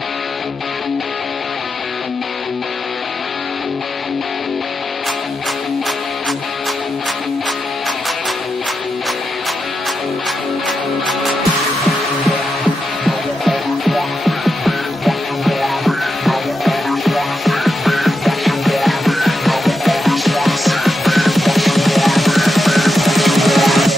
Bye.